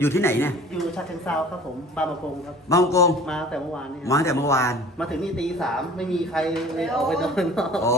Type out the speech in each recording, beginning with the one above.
อยู่ที่ไหนเนี่ย อยู่ชาเชิงเซาครับผมบางประกงครับ บางกงมาตั้งแต่เมื่อวานนี่ครับมาตั้งแต่เมื่อวาน มาถึงนี่ตีสามไม่มีใครเลยออกไปนอนนอกโอ้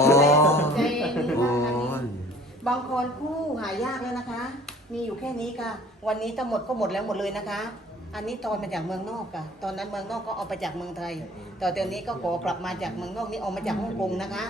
ใจเย็นโอ้นะคะนี่บางคนคู่หายากแล้วนะคะ มีอยู่แค่นี้ค่ะ วันนี้ทั้งหมดก็หมดแล้วหมดเลยนะคะ อันนี้ตอนมาจากเมืองนอกค่ะ ตอนนั้นเมืองนอกก็เอาไปจากเมืองไทย แต่ตอนนี้ก็ขอกลับมาจากเมืองนอกนี่เอามาจากฮ่องกงนะคะ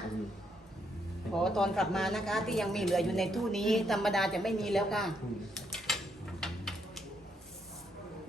ขอตอนกลับมานะคะ ที่ยังมีเหลืออยู่ในตู้นี้ธรรมดาจะไม่มีแล้วค่ะ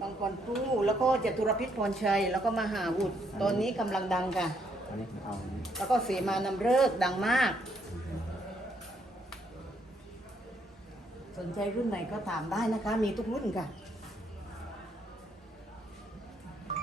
บางคนคู่แล้วก็จตุรพิษพรชัย แล้วก็มหาวุฒิตอนนี้กำลังดังค่ะ อันนี้ผมเอาอันนี้แล้วก็เสมานำเลิกษ์ดังมาก สนใจรุ่นไหนก็ถามได้นะคะ มีทุกรุ่นค่ะ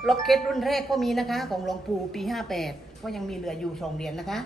ล็อกเก็ตรุ่นแรกก็มีนะคะ ของหลวงปู่ปี 58 ก็ยังมีเหลืออยู่สองเหรียญนะคะ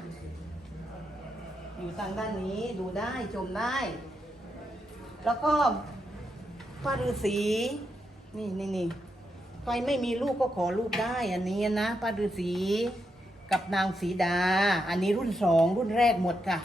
อยู่ทางด้านนี้ดูได้ชมได้ แล้วก็ป้าฤาษี นี่นี่นี่ใครไม่มีลูกก็ขอลูกได้อันนี้นะป้าฤาษีกับนางสีดา อันนี้รุ่นสองรุ่นแรกหมดค่ะ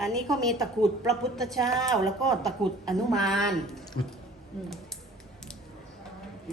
อันนี้ก็มีตะกรุดพระพุทธเจ้าแล้วก็ตะกรุดอนุมานอืม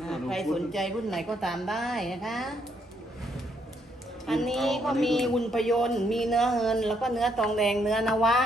อ่าใครสนใจรุ่นไหนก็ตามได้นะคะ อันนี้ก็มีหุ่นพยนต์ มีเนื้อเฮินแล้วก็เนื้อทองแดงเนื้อนวะ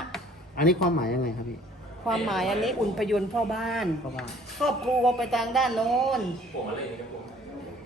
อันนี้ความหมายยังไงครับพี่ ความหมายอันนี้อุ่นพยนต์พ่อบ้าน เพราะว่าครอบครัวไปทางด้านโน้น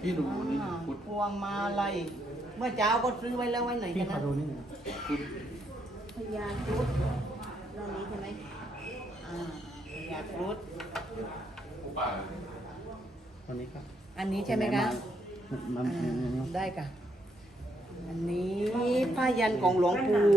พี่ดูนี่อ่าพุทธพวงมาลัยเมื่อเช้าก็ซื้อไว้แล้วไว้ไหนพี่กันขอนะดูนี่หน่อยพุทธพญาครุฑเรื่องนี้ใช่ไหมอ่าพญาครุฑตอนนี้ครับอันนี้ใช่ไหมคะ มันมันมันมันได้ค่ะ อันนี้ผ้ายันของหลวงปู่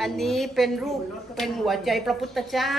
อันนี้เป็นรูปเป็นหัวใจพระพุทธเจ้า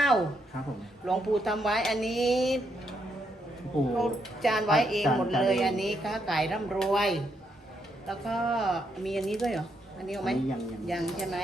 ครับผมหลวงปู่ทำไว้อันนี้ปู่เขาจานไว้เองหมดเลยจานเองอันนี้ค้าขายร่ำรวย แล้วก็มีอันนี้ด้วยเหรออันนี้เอาไหมอันนี้ยังยัง ยังใช่ไหม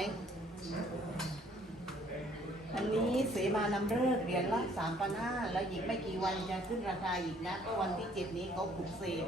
อันนี้เสมานำเลิกษ์เหรียญละสามพันห้าแล้วอีกไม่กี่วันจะขึ้นราคาอีกนะ ก็วันที่เจ็ดนี้เขาปลุกเสก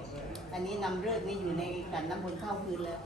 อันนี้นำเลิกษ์นี่อยู่ในกันน้ำมนต์เข้าคืนแล้ว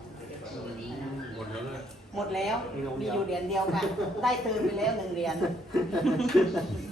หมดแล้ว มีอยู่เหรียญเดียวค่ะ ได้เติมไปแล้วหนึ่งเหรียญ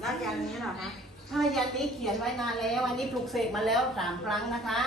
แล้วยันนี้เหรอคะถ้ายันนี้เขียนไว้นานแล้ว อันนี้ปลุกเสกมาแล้วสามครั้งนะคะ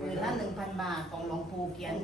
ปืนละหนึ่งพันบาทของหลวงปู่เขียน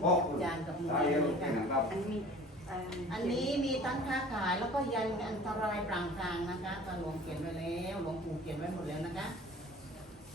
จานกับมือเลยค่ะอันนี้มีเอ่ออันนี้มีทั้งค้าขายแล้วก็ยันอันตรายปรางกลางนะคะก็หลวงเขียนไว้แล้วหลวงปู่เขียนไว้หมดแล้วนะคะ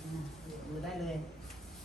อ่าดูได้เลย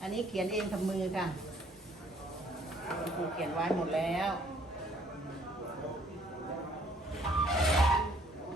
อันนี้เขียนเองกับมือค่ะ หลวงปู่เขียนไว้หมดแล้ว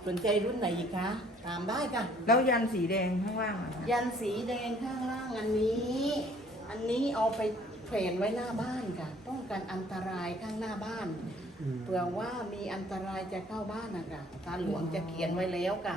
สนใจรุ่นไหนอีกคะ ตามได้ค่ะ แล้วยันสีแดงข้างล่างอะคะยันสีแดงข้างล่างอันนี้ อันนี้เอาไปแขวนไว้หน้าบ้านค่ะ ป้องกันอันตรายข้างหน้าบ้านอืมเผื่อว่ามีอันตรายจะเข้าบ้านนะคะตาหลวงจะเขียนไว้แล้วค่ะ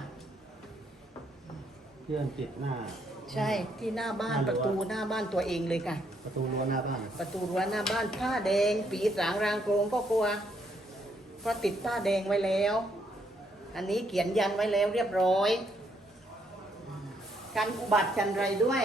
เพื่อนติดหน้า ใช่ที่หน้าบ้านหน้ารั้ว ประตูหน้าบ้านตัวเองเลยค่ะ ประตูรั้วหน้าบ้านประตูรั้วหน้าบ้านผ้าแดง ปีสางรางโกรงก็กลัวก็ติดผ้าแดงไว้แล้ว อันนี้เขียนยันไว้แล้วเรียบร้อยการอุบัติจันไรด้วย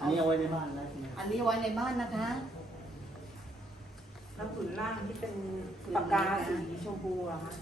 อันนี้เอาไว้ในบ้านได้ใช่ไหมอันนี้ไว้ในบ้านนะคะ แล้วผืนล่างที่เป็นปากกาสีชมพูเหรอะคะ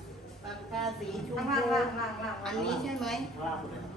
ปากกาสีชมข้างพูล่างล่างล่างล่างอันนี้ใช่ไหมข้างล่างสุดนะครับ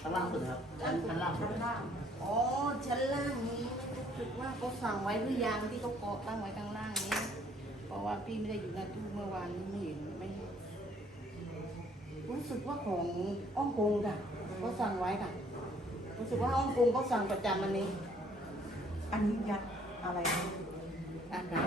ข้างล่างสุดนะครับชั้นชั้นล่างสุข้าดงล่างอ๋อชั้นล่างนี้รู้สึกว่าเขาสั่งไว้หรือยังที่เขาเกาะตั้งไว้ข้างล่างนี้ เพราะว่าพี่ไม่ได้อยู่ในตู้เมื่อวานนี้ไม่เห็นไม่เห็นรู้สึกว่าของอ้องกงค่ะเขาสั่งไว้ค่ะ รู้สึกว่าอ้องกงเขาสั่งประจำอันนี้ อันนี้ยันอะไรคะอะค่ะ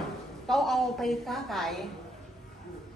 เขาเอาไปค้าขาย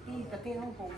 ที่ประเทศฮ่องกง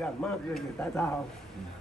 สามารถเลยตาเท้า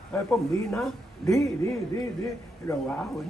ไอ้ผมดีนะ ดีดีดีดีเราหวาหุ่น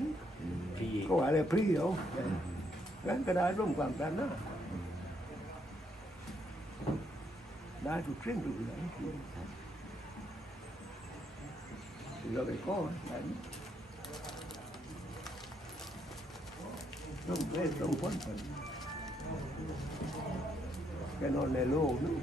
ก็ว่าอะไรพรีเอางั้นก็ได้ร่วมความกันนะ ได้ทุกสิ่องทุกอย่างเราไปก็กันต้องเล่นต้องพ้นกันแกนอนในโลกนี่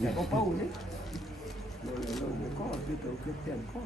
แต่ก็เป้านี่นอนในโลกก็ที่ตัวคิดเตียนข้อ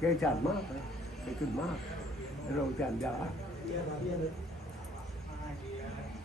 แกจานมากเลยแกขึ้นมาก เราจานยา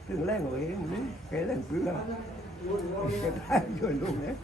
ถึงแรงเอาเองนี่แกแรงเพื่อก ได้ช่วยลูกเนี่ย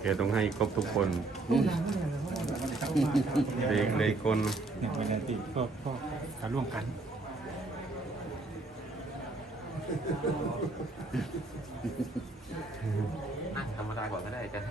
แกต้องให้ครบทุกคนเด็กเด็กคนเนี่ยวันนั้นที่ก็ก็การร่วมกัน นั่งธรรมดาก่อนก็ได้กัน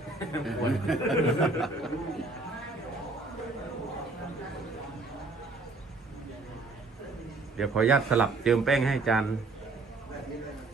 เดี๋ยวขออนุญาตสลับเจิมแป้งให้อาจารย์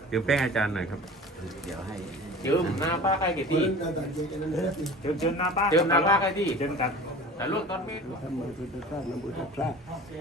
เจิมแป้งให้อาจารย์หน่อยครับ เดี๋ยวให้ เจิมหน้าป้าใครกี่ทีเชิญเชิญหน้าป้าเจิมหน้าป้าใครทีเชิญกัน แต่ลูกตอนนี้ธรรมะพุทธเจ้านำพุทธเจ้า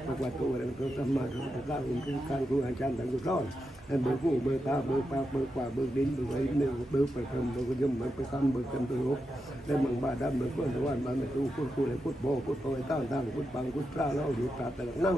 พระวัตถุอะไรก็ธรรมะพุทธเจ้าอุ่นคือการครูอาจารย์ต่างกุศลให้เบิกผู้เบิกตาเบิกปากเบิกกว่าเบิกดินเบิกไอ้หนึ่งเบิกไปเพิ่มเบิกยมเบิกไปคำเบิกกันตัวลบได้เมืองบาดาเบิกเพื่อนตะวันมาไม่ตู้พูดพูดเลยพูดโบพูดโอยตั้งตั้งพูดบังพูดพระเล่าอยู่ปราแต่นั่ง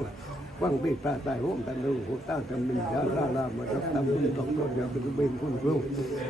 ว่างปีปราตายโหมตันดูหัวตั้งทำมินยาลาลามาจับตำบุญตกต้นยาเป็นเบนคุณครู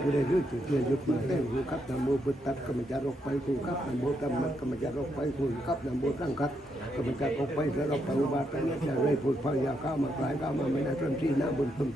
กูได้ยืดจุดเรียนยุดมาเต้นกูครับนำโมพุทธัดกรรมจารกไปกูครับนำโมกรรมัดกรรมจารกไปกูครับนำโมตั้งครับกรรมจารกไปแล้วเราปอุบาทกันเนี่ยจะเลยพูดพยาข้ามาหลายข้ามาไม่ได้เริ่มที่น้าบุญคุณ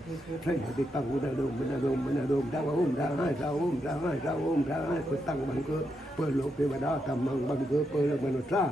ใช่ติดตั้งอุดาดมบุญาดมบุญาดมดาวอุ้มดาวให้ดาวอุ้มดาวให้ดาวอุ้มดาวให้เปิดตั้งบังเกิดเปิดโลกเทวดาทำมังบังเกิดเปิดโลกมนุษย์รา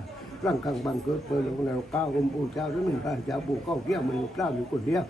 ร่างกลางบังเกิดเปิดโลกแนวก้าวองค์ปู่เจ้าหรือหนึ่งพระเจ้าปู่ก็เกี่ยวมนุษย์ร่าอยู่คนเดียว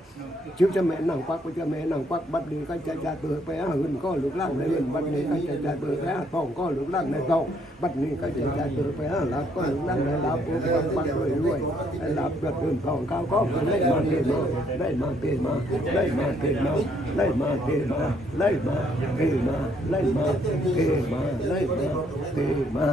ชิวจะแม่นั่งปักก็จะแม่นั่งปักบัดนี้ก็จะจะเปิดไปหาเงินก็ลูกล่างในเงินบัดนี้ก็จะจะเปิดไปหาทองก็ลูกล่างในทองบัดนี้ก็จะจะเปิดไปหาลาบก็ลูกล่างในลาบปู่ปักปักด้วยด้วยไอ้ลาบแบบเงินทองข้าวก็ได้มาเทมาได้มาเทมาได้มาเทมาได้มาเทมาได้มาเทมาได้มาเทมาได้มาเทมา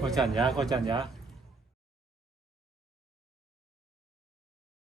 ก็จันยาก็จันยา